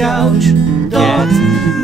couch. Get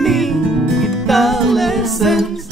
me guitar lessons.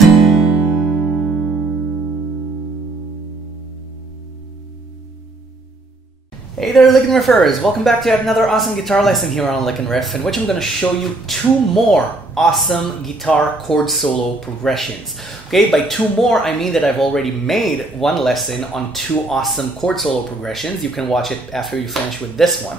There, Lick and Riffers! Welcome back to yet another awesome guitar lesson here on Lick and Riff, in which I'm going to show you two more awesome guitar chord solo progressions. Okay, by two more, I mean that I've already made one lesson on two awesome chord solo progressions. You can watch it after you finish with this one.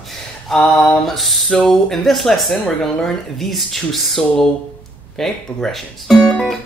Um, so, in this lesson, we're going to learn these two solo okay, progressions. Okay,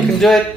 you can do it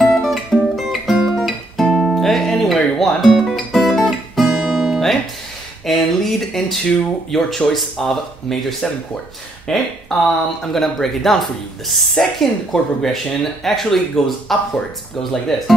okay, anywhere you want? And lead into your choice of major seven chord. Okay, um, I'm gonna break it down for you. The second chord progression actually goes upwards, goes like this.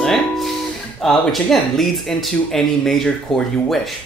Right? Uh, which again leads into any major chord you wish.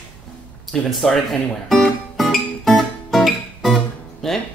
You can start it anywhere. Okay?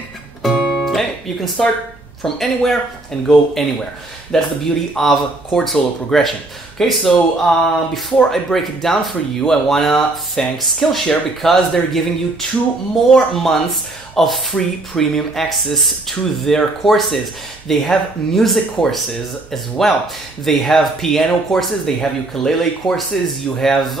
Okay? You can start from anywhere and go anywhere. That's the beauty of chord solo progression. Okay, so uh, before I break it down for you, I want to thank Skillshare because they're giving you two more months of free premium access to their courses. They have music courses as well. They have piano courses, they have ukulele courses, you have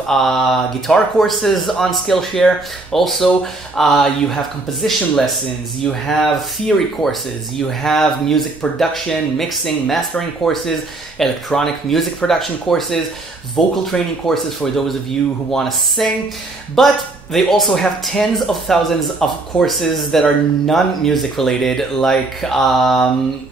uh, guitar courses on Skillshare. Also, uh, you have composition lessons, you have theory courses, you have music production, mixing, mastering courses, electronic music production courses, vocal training courses for those of you who want to sing. But they also have tens of thousands of courses that are non music related, like um,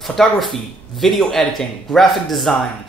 photography, video editing, graphic design,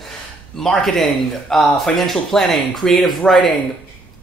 marketing, uh, financial planning, creative writing,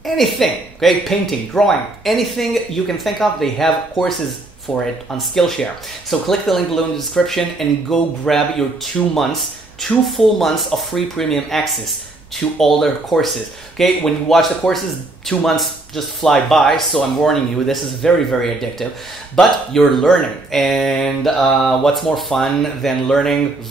anything, okay, painting, drawing, anything you can think of, they have courses for it on Skillshare. So click the link below in the description and go grab your two months, two full months of free premium access to all their courses. Okay, when you watch the courses, two months just fly by. So I'm warning you, this is very, very addictive. But you're learning, and uh, what's more fun than learning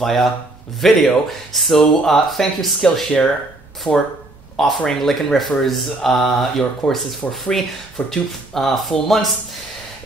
via video? So uh, thank you, Skillshare, for offering Lick and Riffers uh, your courses for free for two uh, full months.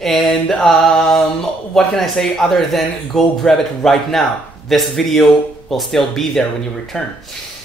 And um, what can I say other than go grab it right now? This video will still be there when you return.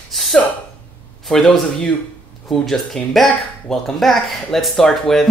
So, for those of you who just came back, welcome back. Let's start with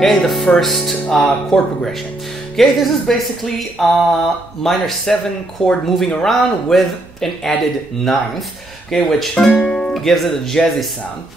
okay the first uh, chord progression. Okay, this is basically a minor seven chord moving around with an added ninth. Okay, which gives it a jazzy sound.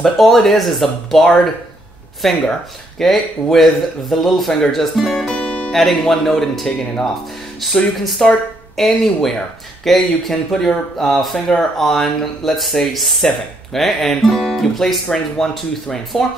But all it is is a barred finger. Okay, with the little finger just adding one note and taking it off. So you can start anywhere. Okay, you can put your uh, finger on, let's say, seven. Okay, and you play strings one, two, three, and four,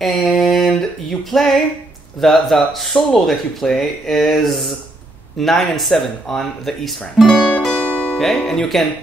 and you play the the solo that you play is nine and seven on the E string. Okay, and you can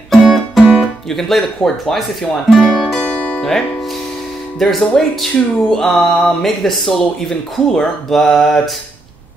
you can play the chord twice if you want. Okay, there's a way to uh, make this solo even cooler, but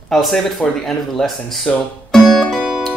I'll save it for the end of the lesson. So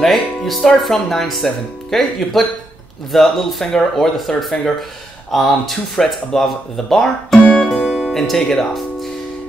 right? You start from 9 7, okay? You put the little finger or the third finger um, two frets above the bar and take it off.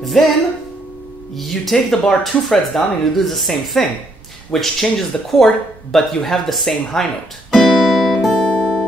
Then you take the bar two frets down and you do the same thing, which changes the chord, but you have the same high note.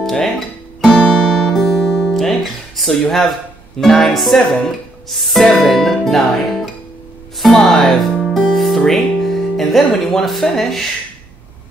Okay? Okay? So you have 9 7, 7 9, 5 3, and then when you want to finish,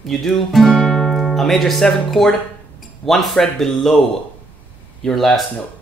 you do a major seven chord, one fret below your last note.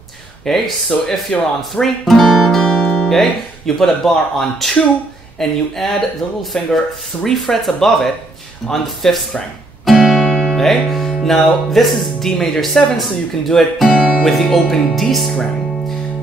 Okay, so if you're on three, okay, you put a bar on two and you add the little finger three frets above it on the fifth string. Okay, now this is D major seven, so you can do it with the open D string.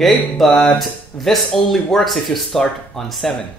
Okay, but this only works if you start on seven.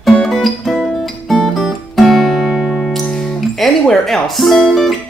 Anywhere else, okay,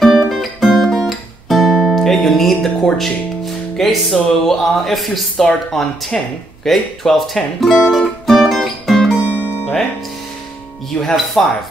you need the chord shape. Okay, so uh, if you start on 10, okay, 12, 10, okay, you have 5,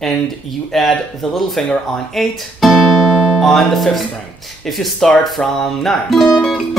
and you add the little finger on 8 on the fifth string. If you start from 9,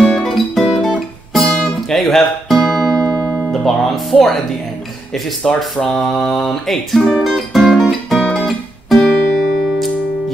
Okay, you have the bar on four at the end. If you start from eight, you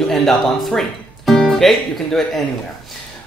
end up on three. Okay, you can do it anywhere.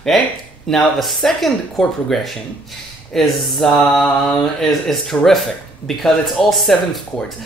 Okay, now the second chord progression is uh, is, is terrific because it's all seventh chords.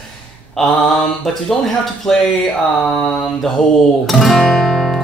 Um, but you don't have to play um, the whole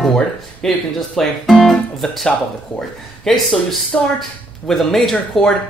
chord. Okay, you can just play the top of the chord. Okay, so you start with a major chord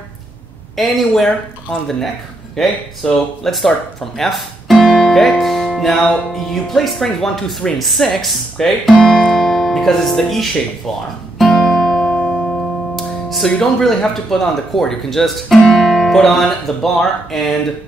anywhere on the neck. Okay, so let's start from F. Okay, now you play strings one, two, three, and six. Okay, because it's the E-shaped bar. So you don't really have to put on the chord. You can just put on the bar and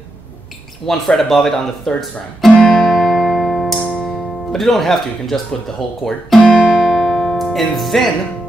one fret above it on the third string. But you don't have to. You can just put the whole chord. And then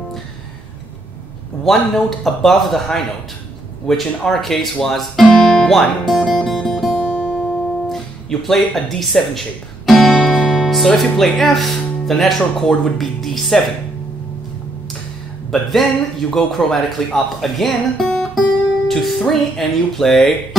one note above the high note, which in our case was one, you play a D7 shape. So if you play F, the natural chord would be D7. But then you go chromatically up again to 3 and you play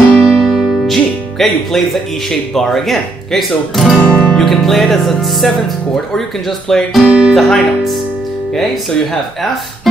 G. Okay, you play the E-shaped bar again. Okay, so you can play it as a seventh chord or you can just play the high notes. Okay, so you have F,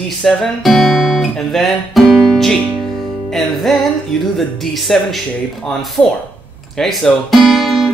D7, and then G. And then you do the D7 shape on 4. Okay, so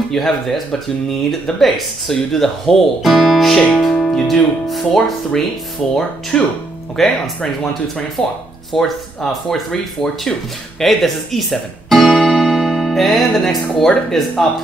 you have this, but you need the bass. So you do the whole shape. You do 4, 3, 4, 2. Okay, on strings 1, 2, 3, and 4. 4, uh, 4 3, 4, 2. Okay, this is E7. And the next chord is up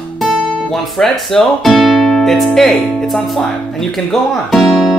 one fret, so it's A. It's on 5. And you can go on.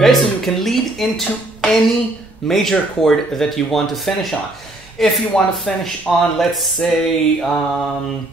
Okay, so you can lead into any major chord that you want to finish on. If you want to finish on, let's say, um,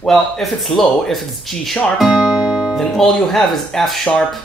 well, if it's low, if it's G sharp, then all you have is F sharp,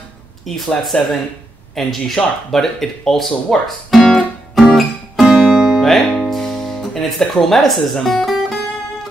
E flat 7, and G sharp, but it, it also works. Right? And it's the chromaticism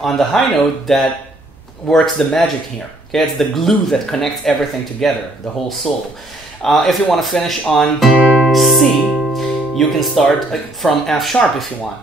on the high note that works the magic here. Okay, it's the glue that connects everything together, the whole soul. Uh, if you want to finish on C, you can start uh, from F sharp if you want.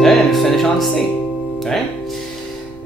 And finish on C. Okay?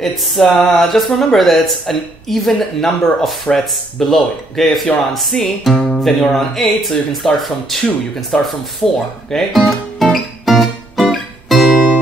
It's uh, just remember that it's an even number of frets below it. Okay, if you're on C, then you're on 8, so you can start from 2, you can start from 4. Okay?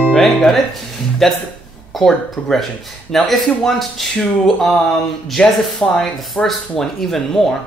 Okay, got it? That's the chord progression. Now, if you want to um, jazzify the first one even more,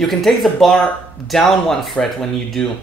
you can take the bar down one fret when you do.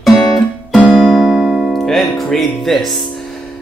Okay, and create this.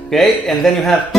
Okay, and then you have.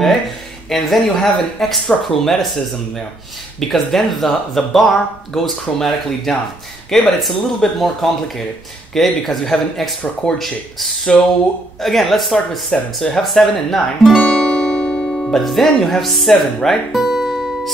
Okay, and then you have an extra chromaticism there because then the, the bar goes chromatically down. Okay, but it's a little bit more complicated. Okay, because you have an extra chord shape. So again, let's start with seven. So you have seven and nine, but then you have seven, right?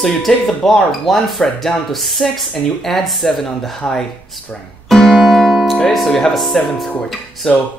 So you take the bar one fret down to six and you add seven on the high string. Okay, so you have a seventh chord. So,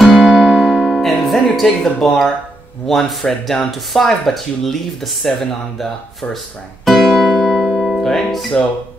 and then you take the bar one fret down to five, but you leave the seven on the first string. Okay, so.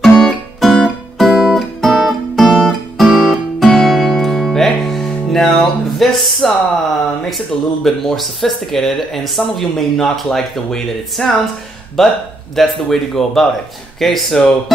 Okay, now this uh, makes it a little bit more sophisticated, and some of you may not like the way that it sounds, but that's the way to go about it. Okay, so.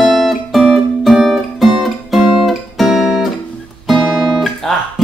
Ah,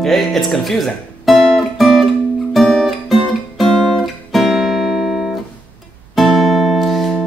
okay, it's confusing.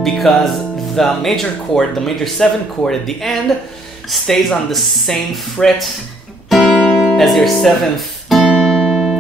Because the major chord, the major 7 chord at the end, stays on the same fret as your 7th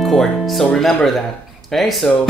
chord. So remember that. Okay, so.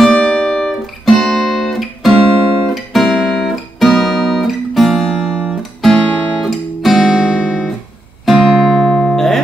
Okay?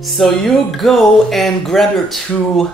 So you go and grab your two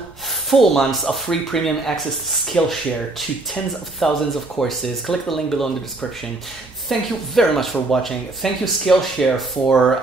full months of free premium access to Skillshare to tens of thousands of courses. Click the link below in the description. thank you very much for watching. Thank you Skillshare for uh,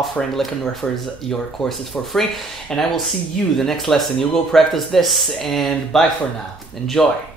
offering Lick and Riffers your courses for free. And I will see you the next lesson. You go practice this and bye for now. Enjoy.